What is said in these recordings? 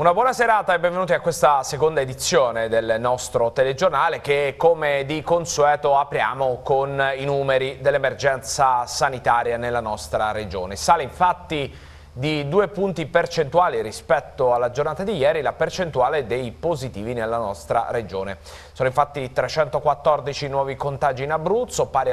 Una buona serata e benvenuti a questa seconda edizione del nostro telegiornale che come di consueto apriamo con i numeri dell'emergenza sanitaria nella nostra regione. Sale infatti di due punti percentuali rispetto alla giornata di ieri la percentuale dei positivi nella nostra regione. Sono infatti 314 nuovi contagi in Abruzzo, pari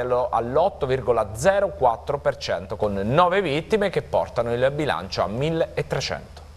all'8,04% con 9 vittime che portano il bilancio a 1300.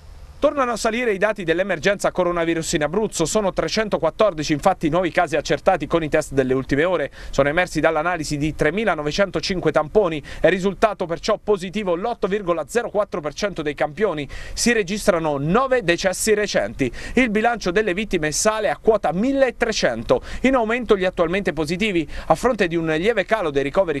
Tornano a salire i dati dell'emergenza coronavirus in Abruzzo, sono 314 infatti i nuovi casi accertati con i test delle ultime ore, sono emersi dall'analisi di 3.905 tamponi, è risultato perciò positivo l'8,04% dei campioni, si registrano 9 decessi recenti, il bilancio delle vittime sale a quota 1.300, in aumento gli attualmente positivi, a fronte di un lieve calo dei ricoveri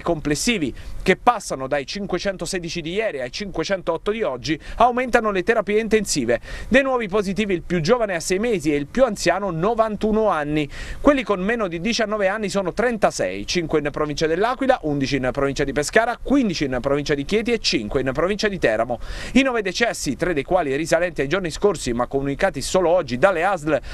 complessivi che passano dai 516 di ieri ai 508 di oggi, aumentano le terapie intensive positive. Dei nuovi positivi il più giovane ha 6 mesi e il più anziano 91 anni. Quelli con meno di 19 anni sono 36, 5 in provincia dell'Aquila, 11 in provincia di Pescara, 15 in provincia di Chieti e 5 in provincia di Teramo. I 9 decessi, tre dei quali risalenti ai giorni scorsi ma comunicati solo oggi dalle ASL,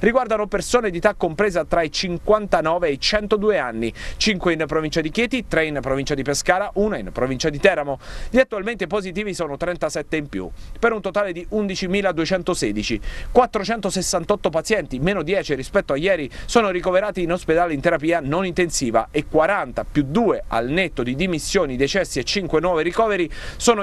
riguardano persone di età compresa tra i 59 e i 102 anni, 5 in provincia di Chieti, 3 in provincia di Pescara, 1 in provincia di Teramo. Gli attualmente positivi sono 37 in più, per un totale di 11.000 216. 468 pazienti, meno 10 rispetto a ieri, sono ricoverati in ospedale in terapia non intensiva e 40 più 2 al netto di dimissioni, decessi e 5 nuovi ricoveri sono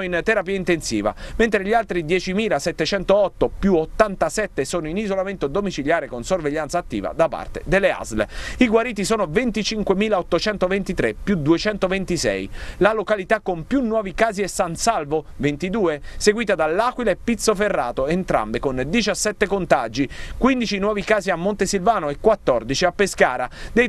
in terapia intensiva, mentre gli altri 10.708 più 87 sono in isolamento domiciliare con sorveglianza attiva da parte delle ASL. I guariti sono 25.823 più 226. La località con più nuovi casi è San Salvo, 22, seguita dall'Aquila e Pizzoferrato, entrambe con 17 contagi, 15 nuovi casi a Montesilvano e 14 a Pescara. Dei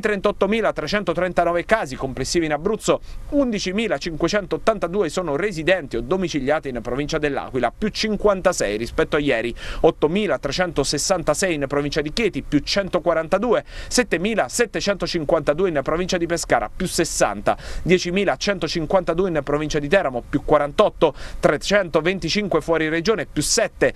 38.339 casi complessivi in Abruzzo, 11.582 sono residenti o domiciliati in provincia dell'Aquila, più 56 rispetto a ieri, 8.366 in provincia di Chieti, più 142, 7.752 in provincia di Pescara, più 60, 10.152 in provincia di Teramo, più 48, 325 fuori regione, più 7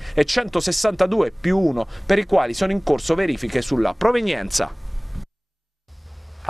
e 162 più 1 per i quali sono in corso verifiche sulla provenienza.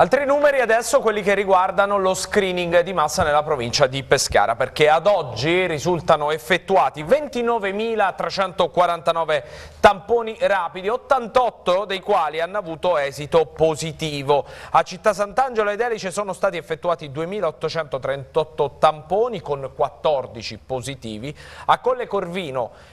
Altri numeri adesso quelli che riguardano lo screening di massa nella provincia di Pescara perché ad oggi risultano effettuati 29.349 tamponi rapidi, 88 dei quali hanno avuto esito positivo. A Città Sant'Angelo ed Elice sono stati effettuati 2.838 tamponi con 14 positivi, a Colle Corvino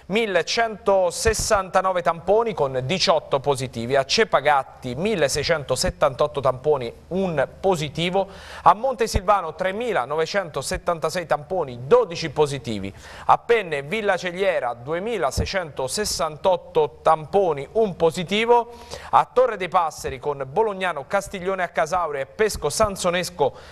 1.169 tamponi con 18 positivi, a Cepagatti 1.678 tamponi un positivo, a Montesilvano 3.976 tamponi, 12 positivi, a Penne Villa Cegliera 2.668 tamponi, un positivo, a Torre dei Passeri con Bolognano, Castiglione a Casauria e Pesco Sansonesco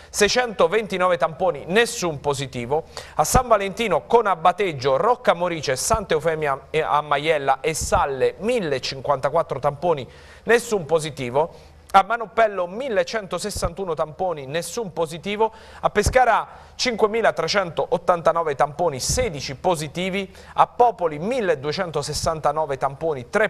629 tamponi, nessun positivo, a San Valentino con Abbateggio, Rocca Morice, Santa Eufemia a Maiella e Salle 1054 tamponi, nessun positivo, a Manoppello 1161 tamponi, nessun positivo. A Pescara 5389 tamponi, 16 positivi. A Popoli 1269 tamponi, 3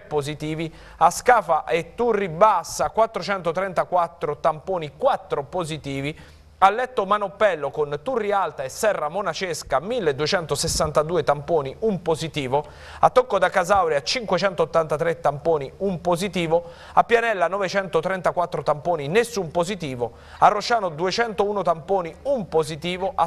positivi. A Scafa e Turri Bassa 434 tamponi, 4 positivi a letto Manoppello con Turri Alta e Serra Monacesca 1262 tamponi, un positivo, a Tocco da Casauria 583 tamponi, un positivo, a Pianella 934 tamponi, nessun positivo, a Rosciano 201 tamponi, un positivo, a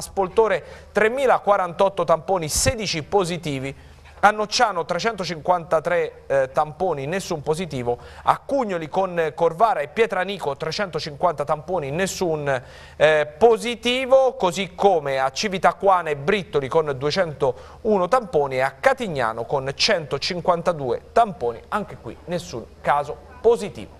Spoltore 3048 tamponi, 16 positivi, a Nocciano 353 eh, tamponi, nessun positivo. A Cugnoli con Corvara e Pietranico 350 tamponi, nessun eh, positivo. Così come a Civitaquana e Brittoli con 201 tamponi e a Catignano con 152 tamponi. Anche qui nessun caso positivo.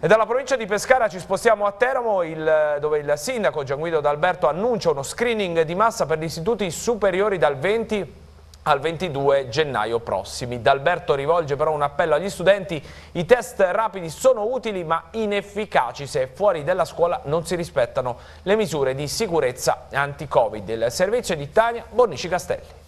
E dalla provincia di Pescara ci spostiamo a Teramo il, dove il sindaco Gianguido D'Alberto annuncia uno screening di massa per gli istituti superiori dal 20 al 22 gennaio prossimi. D'Alberto rivolge però un appello agli studenti, i test rapidi sono utili ma inefficaci se fuori dalla scuola non si rispettano le misure di sicurezza anti-Covid. Il servizio di Tania Bornici Castelli.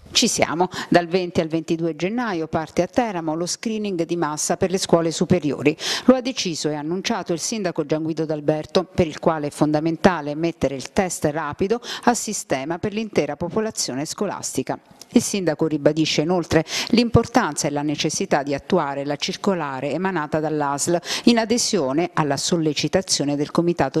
Ci siamo, dal 20 al 22 gennaio parte a Teramo lo screening di massa per le scuole superiori. Lo ha deciso e annunciato il sindaco Gianguido D'Alberto, per il quale è fondamentale mettere il test rapido a sistema per l'intera popolazione scolastica. Il sindaco ribadisce inoltre l'importanza e la necessità di attuare la circolare emanata dall'ASL in adesione alla sollecitazione del Comitato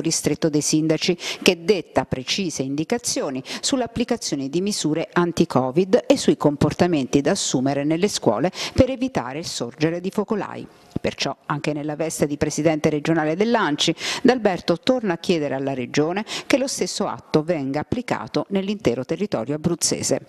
ristretto dei sindaci che detta precise indicazioni sull'applicazione di misure anti-Covid e sui comportamenti da assumere nelle scuole per evitare il sorgere di focolai. Perciò, anche nella veste di presidente regionale dell'Anci, D'Alberto torna a chiedere alla Regione che lo stesso atto venga applicato nell'intero territorio abruzzese.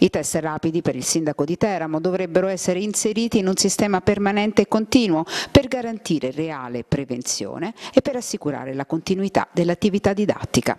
I test rapidi per il sindaco di Teramo dovrebbero essere inseriti in un sistema permanente e continuo per garantire reale prevenzione e per assicurare la continuità dell'attività didattica.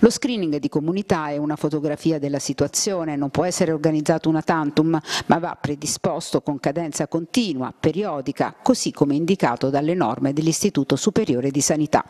Lo screening di comunità è una fotografia della situazione, non può essere organizzato una tantum, ma va predisposto con cadenza continua, periodica, così come indicato dalle norme dell'Istituto Superiore di Sanità.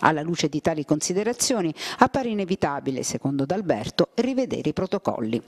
Alla luce di tali considerazioni appare inevitabile, secondo D'Alberto, rivedere i protocolli.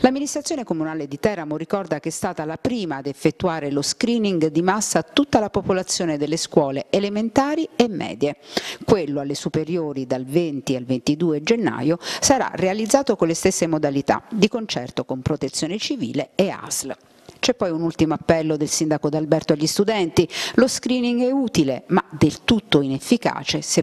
L'amministrazione comunale di Teramo ricorda che è stata la prima ad effettuare lo screening di massa a tutta la popolazione delle scuole elementari e medie. Quello alle superiori dal 20 al 22 22 gennaio sarà realizzato con le stesse modalità, di concerto con Protezione Civile e ASL. C'è poi un ultimo appello del sindaco D'Alberto agli studenti. Lo screening è utile, ma del tutto inefficace se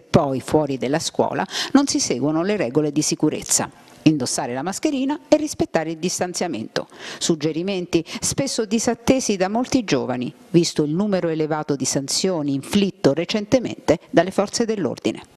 poi fuori della scuola non si seguono le regole di sicurezza indossare la mascherina e rispettare il distanziamento. Suggerimenti spesso disattesi da molti giovani, visto il numero elevato di sanzioni inflitto recentemente dalle forze dell'ordine.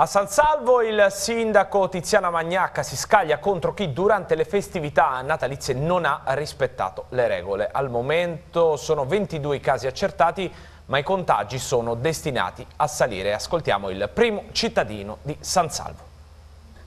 A San Salvo il sindaco Tiziana Magnacca si scaglia contro chi durante le festività natalizie non ha rispettato le regole. Al momento sono 22 i casi accertati ma i contagi sono destinati a salire. Ascoltiamo il primo cittadino di San Salvo.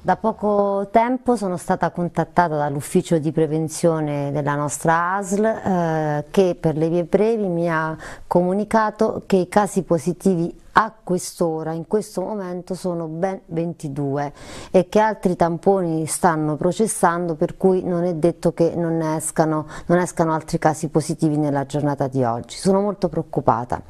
Da poco tempo sono stata contattata dall'ufficio di prevenzione della nostra ASL eh, che per le vie brevi mi ha comunicato che i casi positivi a quest'ora, in questo momento sono ben 22 e che altri tamponi stanno processando per cui non è detto che non escano, non escano altri casi positivi nella giornata di oggi. Sono molto preoccupata.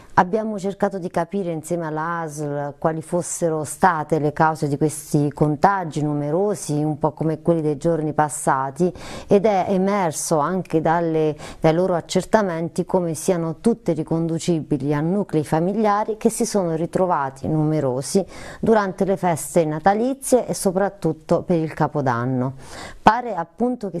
Abbiamo cercato di capire insieme all'ASL quali fossero state le cause di questi contagi numerosi, un po' come quelli dei giorni passati, ed è emerso anche dalle, dai loro accertamenti come siano tutte riconducibili a nuclei familiari che si sono ritrovati numerosi durante le feste natalizie e soprattutto per il Capodanno. Pare appunto che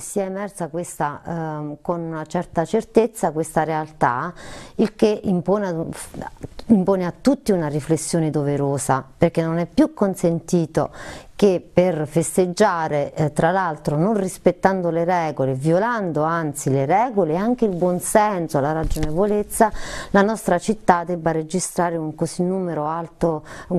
sia emersa questa, eh, con una certa certezza questa realtà, il che impone Да. Impone a tutti una riflessione doverosa perché non è più consentito che per festeggiare, eh, tra l'altro non rispettando le regole, violando anzi le regole e anche il buonsenso, la ragionevolezza, la nostra città debba registrare un così numero alto, un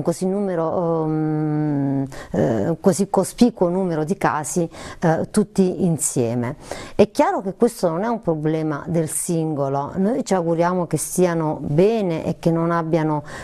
così, numero, um, eh, così cospicuo numero di casi eh, tutti insieme. È chiaro che questo non è un problema del singolo, noi ci auguriamo che stiano bene e che non abbiano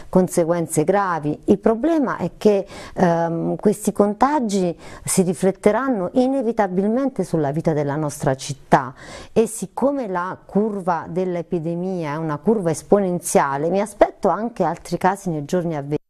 conseguenze gravi, il problema è che ehm, questi contagi si rifletteranno inevitabilmente sulla vita della nostra città e siccome la curva dell'epidemia è una curva esponenziale mi aspetto anche altri casi nei giorni a venire.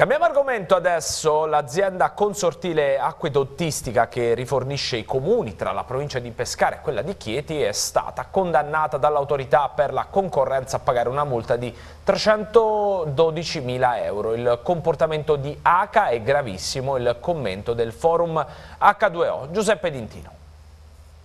Cambiamo argomento adesso, l'azienda consortile acquedottistica che rifornisce i comuni tra la provincia di Pescara e quella di Chieti è stata condannata dall'autorità per la concorrenza a pagare una multa di 312 mila euro. Il comportamento di ACA è gravissimo, il commento del forum H2O. Giuseppe Dintino.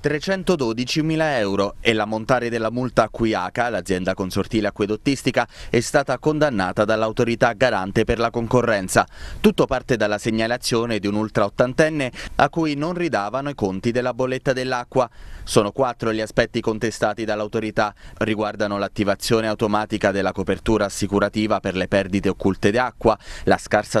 312.000 euro e la montare della multa a cui ACA, l'azienda consortile acquedottistica, è stata condannata dall'autorità garante per la concorrenza. Tutto parte dalla segnalazione di un ultra ottantenne a cui non ridavano i conti della bolletta dell'acqua. Sono quattro gli aspetti contestati dall'autorità, riguardano l'attivazione automatica della copertura assicurativa per le perdite occulte d'acqua, la scarsa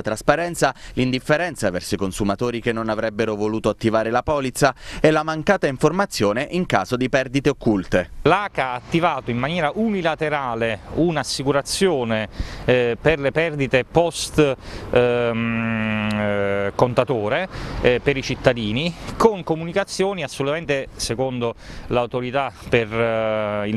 trasparenza, l'indifferenza verso i consumatori che non avrebbero voluto attivare la polizza e la mancata informazione informazione in caso di perdite occulte. L'ACA ha attivato in maniera unilaterale un'assicurazione eh, per le perdite post ehm, eh, contatore eh, per i cittadini con comunicazioni assolutamente secondo l'autorità per eh, il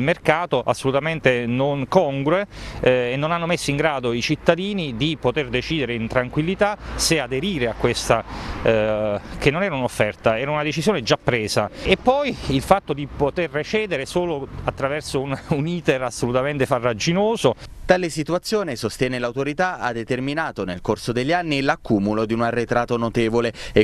mercato assolutamente non congrue eh, e non hanno messo in grado i cittadini di poter decidere in tranquillità se aderire a questa eh, che non era un'offerta, era una decisione già presa e poi il fatto di poter recedere solo attraverso un, un iter assolutamente farraginoso. Tale situazione, sostiene l'autorità, ha determinato nel corso degli anni l'accumulo di un arretrato notevole e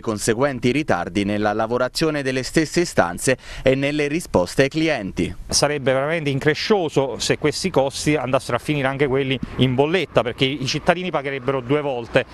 conseguenti ritardi nella lavorazione delle stesse istanze e nelle risposte ai clienti. Sarebbe veramente increscioso se questi costi andassero a finire anche quelli in bolletta perché i cittadini pagherebbero due volte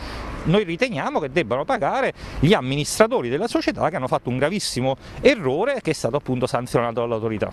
noi riteniamo che debbano pagare gli amministratori della società che hanno fatto un gravissimo errore che è stato appunto sanzionato dall'autorità.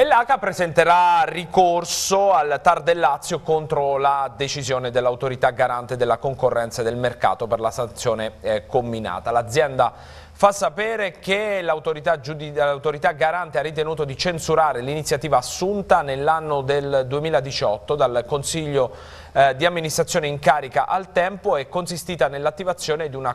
E l'ACA presenterà ricorso al TAR del Lazio contro la decisione dell'autorità garante della concorrenza e del mercato per la sanzione eh, comminata. L'azienda fa sapere che l'autorità garante ha ritenuto di censurare l'iniziativa assunta nell'anno del 2018 dal Consiglio eh, di amministrazione in carica al tempo è consistita nell'attivazione di una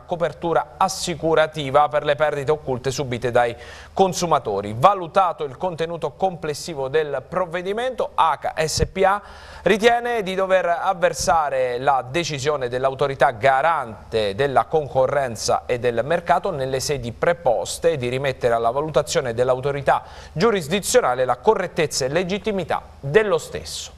copertura assicurativa per le perdite occulte subite dai consumatori. Valutato il contenuto complessivo del provvedimento, HSPA ritiene di dover avversare la decisione dell'autorità garante della concorrenza e del mercato nelle sedi preposte e di rimettere alla valutazione dell'autorità giurisdizionale la correttezza e legittimità dello stesso.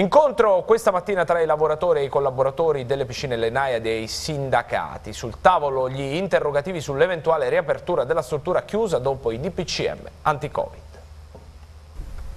Incontro questa mattina tra i lavoratori e i collaboratori delle piscine Lenaia dei sindacati. Sul tavolo gli interrogativi sull'eventuale riapertura della struttura chiusa dopo i DPCM anti-Covid.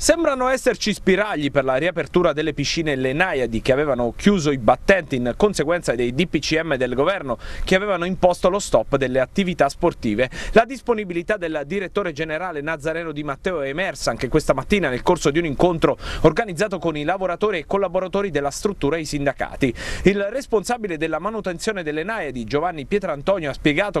Sembrano esserci spiragli per la riapertura delle piscine Lenaiadi che avevano chiuso i battenti in conseguenza dei DPCM del governo che avevano imposto lo stop delle attività sportive. La disponibilità del direttore generale Nazareno Di Matteo è emersa anche questa mattina nel corso di un incontro organizzato con i lavoratori e collaboratori della struttura e i sindacati. Il responsabile della manutenzione delle Naiadi, Giovanni Pietrantonio, ha spiegato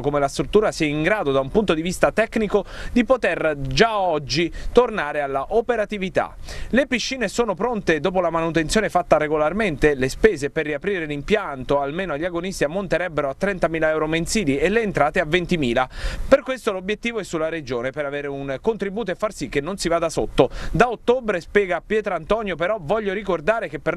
come la struttura sia in grado da un punto di vista tecnico di poter già oggi tornare alla operatività operatività. Le piscine sono pronte dopo la manutenzione fatta regolarmente, le spese per riaprire l'impianto almeno agli agonisti ammonterebbero a 30.000 euro mensili e le entrate a 20.000. Per questo l'obiettivo è sulla regione per avere un contributo e far sì che non si vada sotto. Da ottobre, spiega Pietro Antonio, però voglio ricordare che per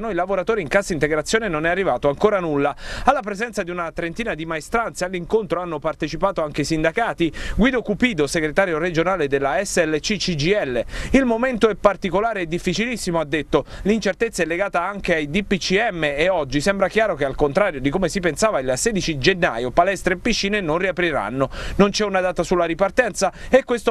noi lavoratori in cassa integrazione non è arrivato ancora nulla. Alla presenza di una trentina di maestranze all'incontro hanno partecipato anche i sindacati. Guido Cupido, segretario regionale della SLC CGL. Il momento è particolare e difficilissimo, ha detto. L'incertezza è legata anche ai DPCM e oggi sembra chiaro che al contrario di come si pensava il 16 gennaio palestre e piscine non riapriranno. Non c'è una data sulla ripartenza e questo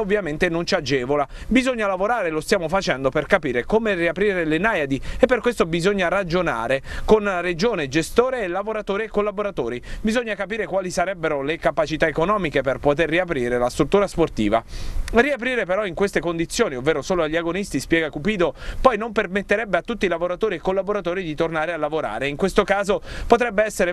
ovviamente non ci agevola. Bisogna lavorare, lo stiamo facendo per capire come riaprire le Naiadi e per questo bisogna ragionare con regione, gestore, lavoratori e collaboratori. Bisogna capire quali sarebbero le capacità economiche per poter riaprire la struttura sportiva. Riaprire però in queste condizioni, ovvero solo agli agonisti, spiega Cupido, poi non permetterebbe a tutti i lavoratori e collaboratori di tornare a lavorare. In questo caso potrebbe essere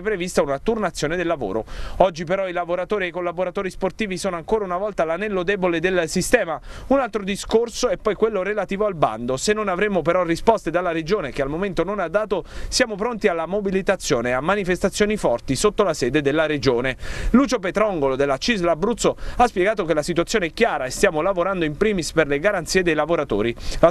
prevista una turnazione del lavoro. Oggi però i lavoratori e i collaboratori sportivi sono ancora una volta l'anello debole del sistema. Un altro discorso è poi quello relativo al bando. Se non avremo però risposte dalla Regione che al momento non ha dato, siamo pronti alla mobilitazione e a manifestazioni forti sotto la sede della Regione. Lucio Petrongolo della Cisla Abruzzo ha spiegato che la situazione è chiara e stiamo lavorando in primis per le garanzie dei lavoratori. La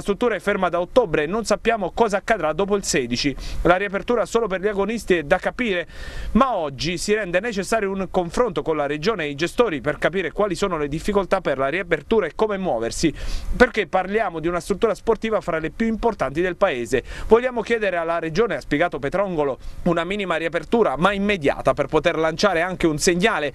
struttura è ferma da ottobre e non sappiamo cosa accadrà dopo il 16. La riapertura solo per gli agonisti è da capire, ma oggi si rende necessario un confronto con la Regione e i gestori per capire quali sono le difficoltà per la riapertura e come muoversi, perché parliamo di una struttura sportiva fra le più importanti del Paese. Vogliamo chiedere alla Regione, ha spiegato Petrongolo, una minima riapertura ma immediata per poter lanciare anche un segnale,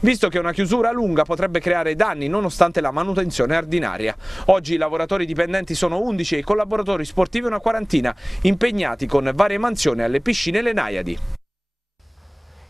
visto che una chiusura lunga potrebbe creare danni nonostante la manutenzione ordinaria. Oggi i lavoratori dipendenti sono sono 11 i collaboratori sportivi una quarantina, impegnati con varie mansioni alle piscine le Naiadi.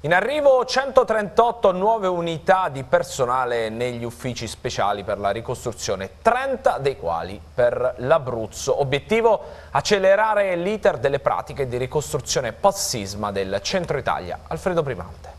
In arrivo 138 nuove unità di personale negli uffici speciali per la ricostruzione, 30 dei quali per l'Abruzzo. Obiettivo accelerare l'iter delle pratiche di ricostruzione post-sisma del centro Italia. Alfredo Primante.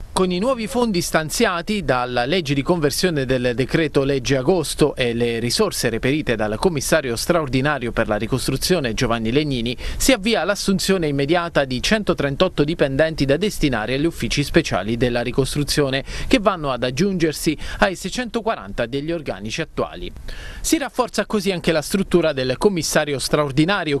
Con i nuovi fondi stanziati dalla legge di conversione del decreto legge agosto e le risorse reperite dal commissario straordinario per la ricostruzione Giovanni Legnini, si avvia l'assunzione immediata di 138 dipendenti da destinare agli uffici speciali della ricostruzione, che vanno ad aggiungersi ai 640 degli organici attuali. Si rafforza così anche la struttura del commissario straordinario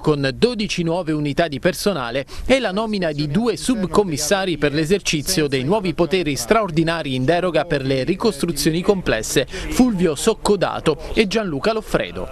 con 12 nuove unità di personale e la nomina di due subcommissari per l'esercizio dei nuovi poteri straordinari in deroga per le ricostruzioni complesse Fulvio Soccodato e Gianluca Loffredo.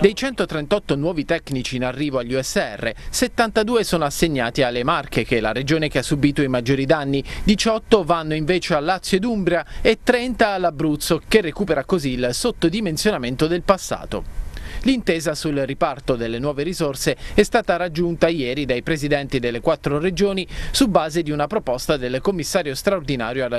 Dei 138 nuovi tecnici in arrivo agli USR, 72 sono assegnati alle Marche, che è la regione che ha subito i maggiori danni, 18 vanno invece a Lazio ed Umbria e 30 all'Abruzzo, che recupera così il sottodimensionamento del passato. L'intesa sul riparto delle nuove risorse è stata raggiunta ieri dai presidenti delle quattro regioni su base di una proposta del commissario straordinario alla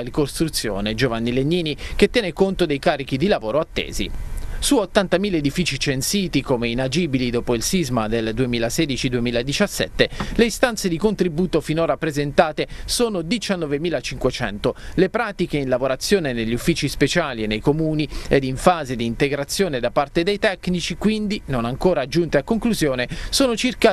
ricostruzione Giovanni Legnini che tiene conto dei carichi di lavoro attesi. Su 80.000 edifici censiti come inagibili dopo il sisma del 2016-2017, le istanze di contributo finora presentate sono 19.500. Le pratiche in lavorazione negli uffici speciali e nei comuni ed in fase di integrazione da parte dei tecnici, quindi non ancora giunte a conclusione, sono circa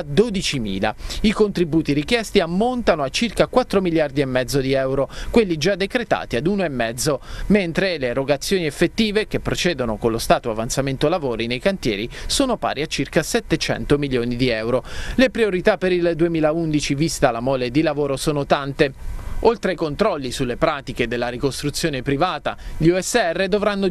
12.000. I contributi richiesti ammontano a circa 4 miliardi e mezzo di euro, quelli già decretati ad 1,5, mentre le erogazioni effettive che procedono con lo stato avanzato avanzamento lavori nei cantieri sono pari a circa 700 milioni di euro. Le priorità per il 2011 vista la mole di lavoro sono tante. Oltre ai controlli sulle pratiche della ricostruzione privata, gli USR dovranno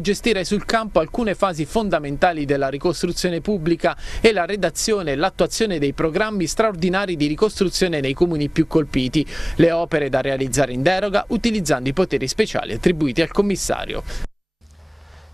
gestire sul campo alcune fasi fondamentali della ricostruzione pubblica e la redazione e l'attuazione dei programmi straordinari di ricostruzione nei comuni più colpiti, le opere da realizzare in deroga utilizzando i poteri speciali attribuiti al commissario.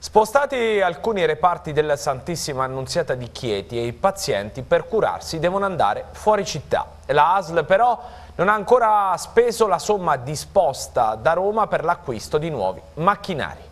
Spostati alcuni reparti della Santissima Annunziata di Chieti e i pazienti per curarsi devono andare fuori città. La ASL però non ha ancora speso la somma disposta da Roma per l'acquisto di nuovi macchinari.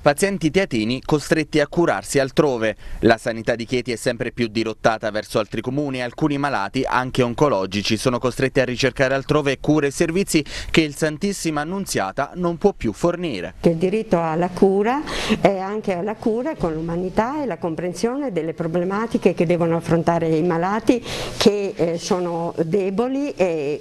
Pazienti teatini costretti a curarsi altrove. La sanità di Chieti è sempre più dirottata verso altri comuni e alcuni malati, anche oncologici, sono costretti a ricercare altrove cure e servizi che il Santissima Annunziata non può più fornire. Il diritto alla cura è anche alla cura con l'umanità e la comprensione delle problematiche che devono affrontare i malati che eh, sono deboli e,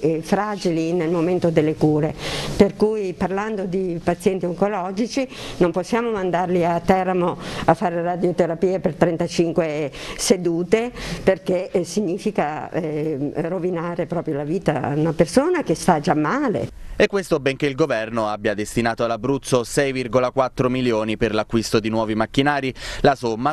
e fragili nel momento delle cure. Per cui parlando di pazienti oncologici non possiamo possiamo mandarli a Teramo a fare radioterapie per 35 sedute perché eh, significa eh, rovinare proprio la vita a una persona che sta già male. E questo benché il governo abbia destinato all'Abruzzo 6,4 milioni per l'acquisto di nuovi macchinari, la somma,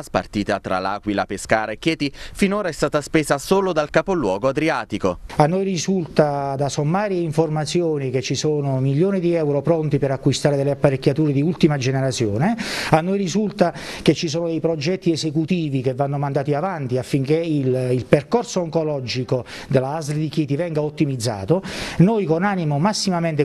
spartita tra l'Aquila, Pescara e Chieti, finora è stata spesa solo dal capoluogo adriatico. A noi risulta da sommarie informazioni che ci sono milioni di euro pronti per acquistare delle apparecchiature di ultima generazione, a noi risulta che ci sono dei progetti esecutivi che vanno mandati avanti affinché il, il percorso oncologico della ASL di Chieti venga ottimizzato, noi con animo massimamente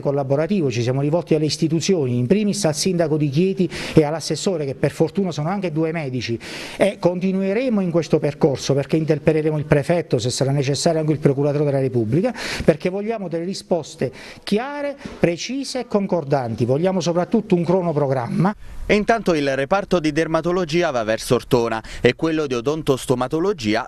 collaborativo, ci siamo rivolti alle istituzioni, in primis al sindaco di Chieti e all'assessore che per fortuna sono anche due medici e continueremo in questo percorso perché interpelleremo il prefetto, se sarà necessario anche il procuratore della Repubblica, perché vogliamo delle risposte chiare, precise e concordanti, vogliamo soprattutto un cronoprogramma. E intanto il reparto di dermatologia va verso Ortona e quello di odontostomatologia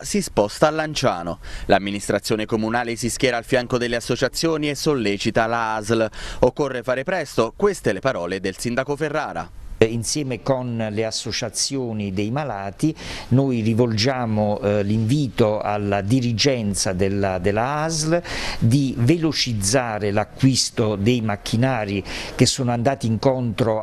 si sposta a Lanciano. L'amministrazione comunale si schiera al fianco delle associazioni e sollecita la ASL. Occorre fare presto, queste le parole del sindaco Ferrara insieme con le associazioni dei malati noi rivolgiamo eh, l'invito alla dirigenza della, della, ASL di velocizzare l'acquisto dei macchinari che sono andati incontro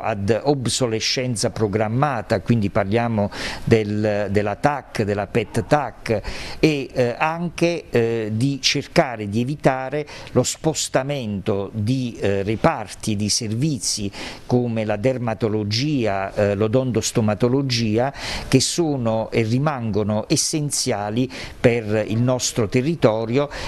ad obsolescenza programmata, quindi parliamo del, della TAC, della PET TAC e eh, anche eh, di cercare di evitare lo spostamento di eh, reparti, di servizi come la dermatologia chirurgia, eh, l'odontostomatologia che sono e rimangono essenziali per il nostro territorio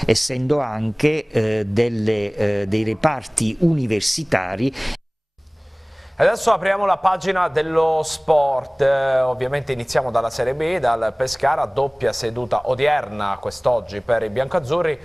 essendo anche eh, delle, eh, dei reparti universitari Adesso apriamo la pagina dello sport, eh, ovviamente iniziamo dalla Serie B, dal Pescara, doppia seduta odierna quest'oggi per i biancazzurri.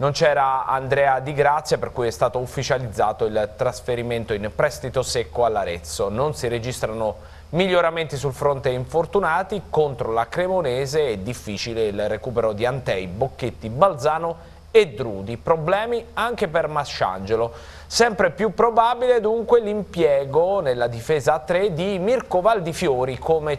Non c'era Andrea Di Grazia per cui è stato ufficializzato il trasferimento in prestito secco all'Arezzo. Non si registrano miglioramenti sul fronte infortunati, contro la Cremonese è difficile il recupero di Antei, Bocchetti, Balzano e Drudi. Problemi anche per Masciangelo. Sempre più probabile dunque l'impiego nella difesa a 3 di Mirko Valdifiori come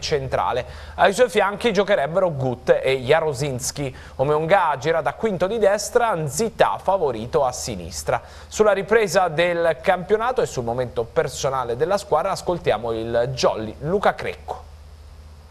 centrale. Ai suoi fianchi giocherebbero Gut e Jarosinski. Omeonga gira da quinto di destra, Anzita favorito a sinistra. Sulla ripresa del campionato e sul momento personale della squadra ascoltiamo il jolly Luca Crecco.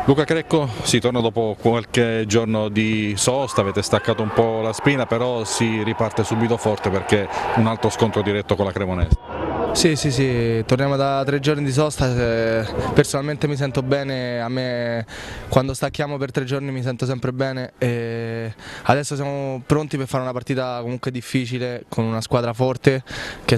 Luca Crecco si torna dopo qualche giorno di sosta, avete staccato un po' la spina, però si riparte subito forte perché un altro scontro diretto con la Cremonese. Sì, sì, sì, torniamo da tre giorni di sosta, eh, personalmente mi sento bene, a me quando stacchiamo per tre giorni mi sento sempre bene e adesso siamo pronti per fare una partita comunque difficile con una squadra forte che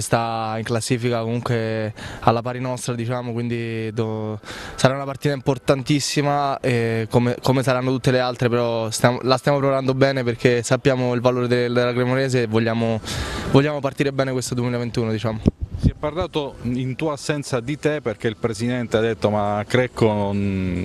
sta in classifica comunque alla pari nostra diciamo, quindi sarà una partita importantissima come, come, saranno tutte le altre, però stiamo, la stiamo preparando bene perché sappiamo il valore della Cremonese e vogliamo, vogliamo partire bene questo 2021 diciamo. Si è parlato in tua assenza di te perché il Presidente ha detto ma Crecco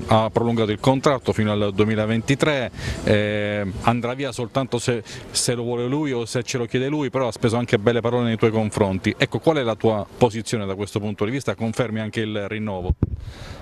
ha prolungato il contratto fino al 2023, eh, andrà via soltanto se, se, lo vuole lui o se ce lo chiede lui, però ha speso anche belle parole nei tuoi confronti. Ecco, qual è la tua posizione da questo punto di vista? Confermi anche il rinnovo?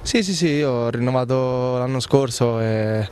Sì, sì, sì, io ho rinnovato l'anno scorso e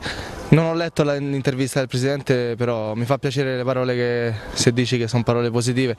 non ho letto l'intervista del Presidente, però mi fa piacere le parole che se dici che sono parole positive.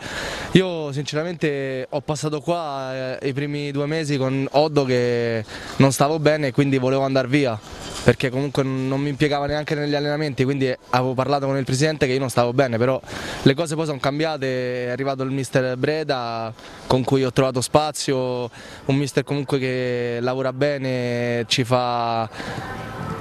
Io sinceramente ho passato qua eh, i primi due mesi con Oddo che non stavo bene e quindi volevo andare via perché comunque non mi impiegava neanche negli allenamenti, quindi avevo parlato con il Presidente che io non stavo bene, però le cose poi sono cambiate, è arrivato il mister Breda con cui ho trovato spazio, un mister comunque che lavora bene, ci fa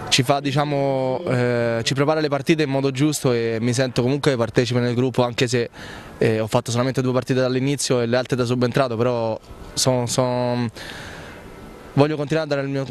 ci, fa, diciamo, eh, ci prepara le partite in modo giusto e mi sento comunque partecipe nel gruppo anche se eh, ho fatto solamente due partite dall'inizio e le altre da subentrato, però son, son, voglio continuare a dare il mio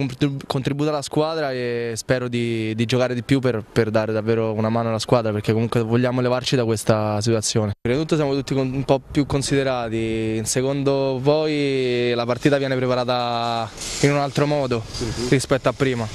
contributo alla squadra e spero di, di giocare di più per, per, dare davvero una mano alla squadra perché comunque vogliamo levarci da questa situazione. Prima di tutto siamo tutti un po' più considerati, in secondo voi la partita viene preparata in un altro modo rispetto a prima.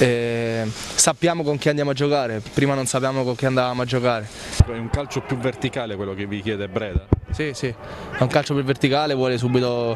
E sappiamo con chi andiamo a giocare, prima non sappiamo con chi andavamo a giocare. È un calcio più verticale quello che vi chiede Breda? Sì, sì, è un calcio più verticale, vuole subito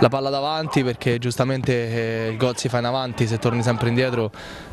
la palla davanti perché giustamente eh, il gol si fa in avanti, se torni sempre indietro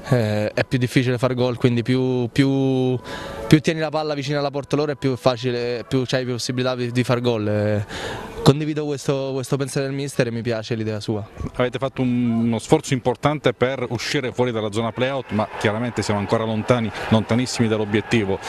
eh, è più difficile fare gol, quindi più, più, più, tieni la palla vicino alla porta loro è più facile, più hai più possibilità di, di fare gol. Eh, condivido questo, questo, pensiero del mister e mi piace l'idea sua. Avete fatto un, uno sforzo importante per uscire fuori dalla zona playout, ma chiaramente siamo ancora lontani, lontanissimi dall'obiettivo.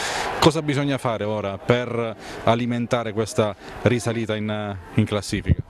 Cosa bisogna fare ora per alimentare questa risalita in, in classifica?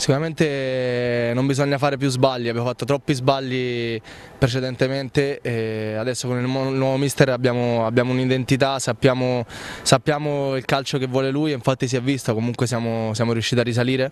Sicuramente non bisogna fare più sbagli, abbiamo fatto troppi sbagli precedentemente e adesso con il nuovo mister abbiamo, abbiamo un'identità, sappiamo, sappiamo, il calcio che vuole lui, infatti si è visto, comunque siamo, siamo riusciti a risalire.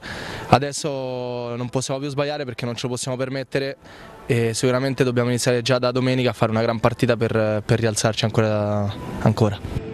Adesso non possiamo più sbagliare perché non ce lo possiamo permettere e sicuramente dobbiamo iniziare già da domenica a fare una gran partita per, per rialzarci ancora. ancora.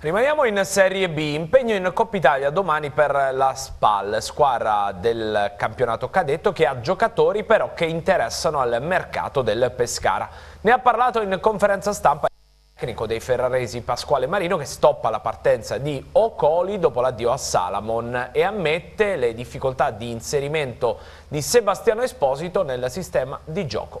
Rimaniamo in Serie B, impegno in Coppa Italia domani per la SPAL, squadra del campionato cadetto che ha giocatori però che interessano al mercato del Pescara. Ne ha parlato in conferenza stampa il tecnico dei ferraresi Pasquale Marino che stoppa la partenza di Ocoli dopo l'addio a Salamon e ammette le difficoltà di inserimento di Sebastiano Esposito nel sistema di gioco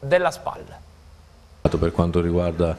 della SPAL per quanto riguarda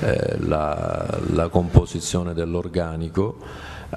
eh, la, la, composizione dell'organico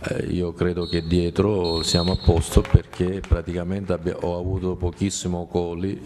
eh, io credo che dietro siamo a posto perché praticamente ho avuto pochissimo coli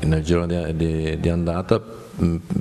nel giro di, di, di andata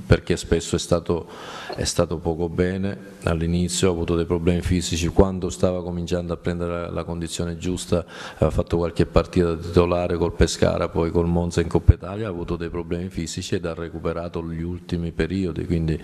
perché spesso è stato, è stato poco bene all'inizio, ha avuto dei problemi fisici, quando stava cominciando a prendere la, la condizione giusta aveva fatto qualche partita da titolare col Pescara, poi col Monza in Coppa Italia, ha avuto dei problemi fisici ed ha recuperato gli ultimi periodi, quindi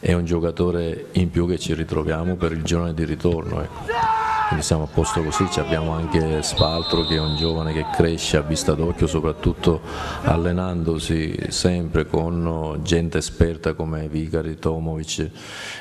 è un giocatore in più che ci ritroviamo per il giorno di ritorno. Ecco. Quindi siamo a posto così, abbiamo anche Spaltro che è un giovane che cresce a vista d'occhio, soprattutto allenandosi sempre con gente esperta come Vicari, Tomovic,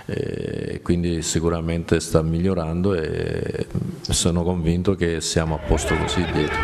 e quindi sicuramente sta migliorando e sono convinto che siamo a posto così dietro.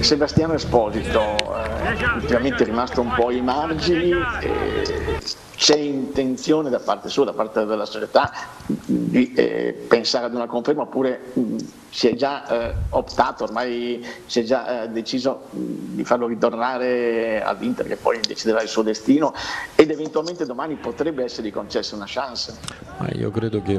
Sebastiano Esposito, eh, ultimamente è rimasto un po' ai margini, eh, c'è intenzione da parte sua, da parte della società, di eh, pensare ad una conferma oppure mh, si è già eh, optato, ormai si è già eh, deciso mh, di farlo ritornare all'Inter che poi deciderà il suo destino ed eventualmente domani potrebbe essergli concessa una chance? Ma io credo che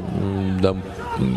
mh, da,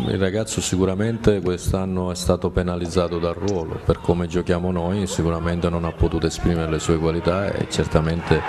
il ragazzo sicuramente quest'anno è stato penalizzato dal ruolo, per come giochiamo noi sicuramente non ha potuto esprimere le sue qualità e certamente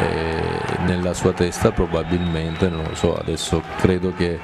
eh, nella sua testa probabilmente, non lo so, adesso credo che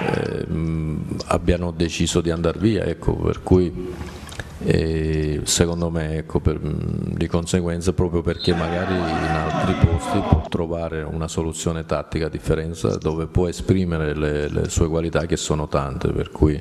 eh, abbiano deciso di andare via, ecco, per cui e secondo me ecco, per, di conseguenza proprio perché magari in altri posti può trovare una soluzione tattica a differenza dove può esprimere le, le, sue qualità che sono tante per cui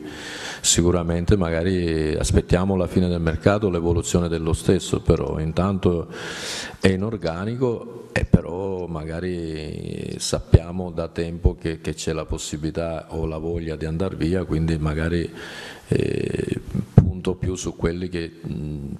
sicuramente magari aspettiamo la fine del mercato l'evoluzione dello stesso però intanto è in organico e però magari sappiamo da tempo che, che c'è la possibilità o la voglia di andare via quindi magari eh, punto più su quelli che mh,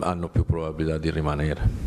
hanno più probabilità di rimanere.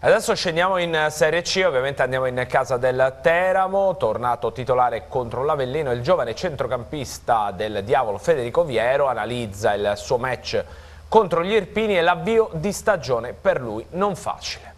Adesso scendiamo in Serie C, ovviamente andiamo in casa del Teramo, tornato titolare contro l'Avellino, il giovane centrocampista del Diavolo Federico Viero analizza il suo match contro gli Irpini e l'avvio di stagione per lui non facile.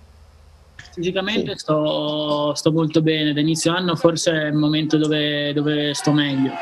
Fisicamente sto, sto, molto bene, da inizio anno forse è il momento dove, dove sto meglio.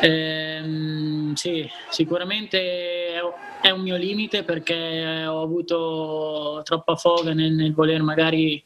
Ehm, sì, sicuramente è un mio limite perché ho avuto troppa foga nel, nel voler magari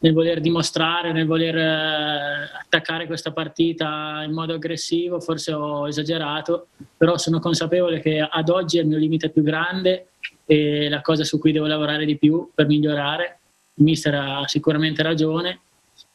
nel voler dimostrare, nel voler eh, attaccare questa partita in modo aggressivo, forse ho esagerato, però sono consapevole che ad oggi è il mio limite più grande e la cosa su cui devo lavorare di più per migliorare. Il mister ha sicuramente ragione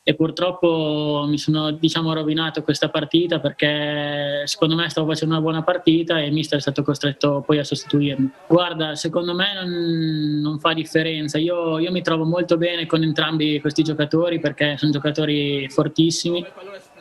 e purtroppo mi sono diciamo, rovinato questa partita perché secondo me stavo facendo una buona partita e il mister è stato costretto poi a sostituirmi. Guarda, secondo me non, non fa differenza, io, io, mi trovo molto bene con entrambi questi giocatori perché sono giocatori fortissimi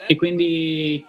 e quindi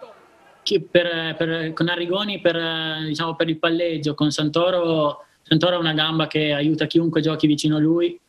per, per, con Arrigoni per, diciamo, per il palleggio, con Santoro, Santoro ha una gamba che aiuta chiunque giochi vicino a lui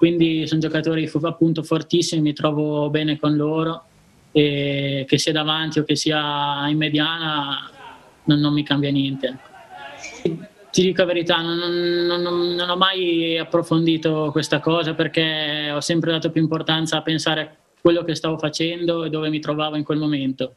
quindi sono giocatori appunto fortissimi, mi trovo bene con loro e che sia davanti o che sia in mediana non, non mi cambia niente. Ti dico la verità, non, non, non, ho mai approfondito questa cosa perché ho sempre dato più importanza a pensare a quello che stavo facendo e dove mi trovavo in quel momento.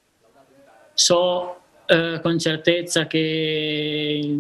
So eh, con certezza che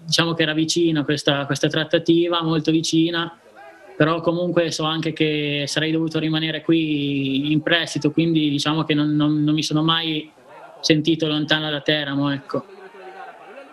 diciamo che era vicina questa, questa trattativa, molto vicina, però comunque so anche che sarei dovuto rimanere qui in prestito, quindi diciamo che non, non, non mi sono mai sentito lontano da Teramo. Ecco.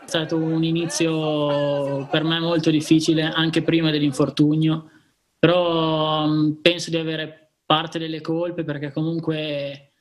È stato un inizio per me molto difficile anche prima dell'infortunio, però mm, penso di avere parte delle colpe perché comunque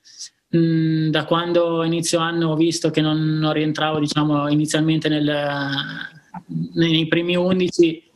mm, da quando inizio anno ho visto che non, non rientravo diciamo, inizialmente nel, nei primi 11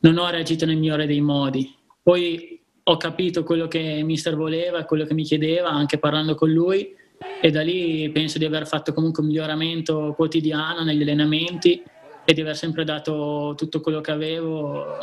non ho reagito nel migliore dei modi. Poi ho capito quello che mister voleva, quello che mi chiedeva, anche parlando con lui, e da lì penso di aver fatto comunque un miglioramento quotidiano negli allenamenti e di aver sempre dato tutto quello che avevo.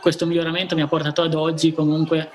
Questo miglioramento mi ha portato ad oggi comunque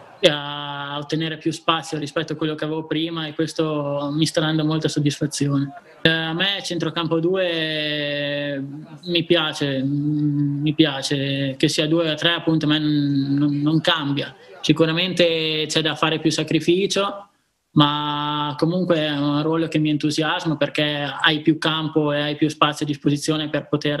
a ottenere più spazio rispetto a quello che avevo prima e questo mi sta dando molta soddisfazione. Eh, a me centrocampo 2 mi piace, mi piace che sia 2 o 3 appunto a me non, non cambia. Sicuramente c'è da fare più sacrificio, ma comunque è un ruolo che mi entusiasma perché hai più campo e hai più spazio a disposizione per poter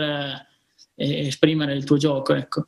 eh, esprimere il tuo gioco. Ecco.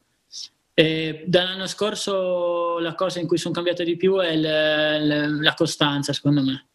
E dall'anno scorso la cosa in cui sono cambiato di più è la costanza, secondo me.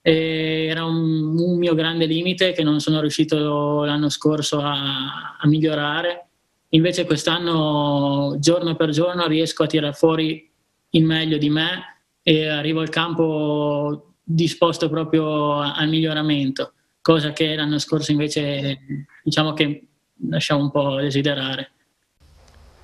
E era un, un, mio grande limite che non sono riuscito l'anno scorso a, a migliorare. Invece quest'anno, giorno per giorno, riesco a tirare fuori il meglio di me e arrivo al campo disposto proprio al miglioramento, cosa che l'anno scorso invece diciamo che lasciamo un po' desiderare.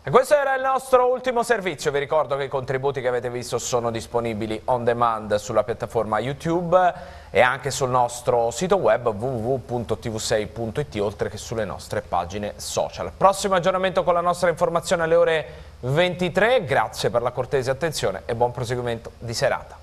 E questo era il nostro ultimo servizio, vi ricordo che i contributi che avete visto sono disponibili on demand sulla piattaforma YouTube e anche sul nostro sito web www.tv6.it oltre che sulle nostre pagine social. Prossimo aggiornamento con la nostra informazione alle ore 23, grazie per la cortese attenzione e buon proseguimento di serata.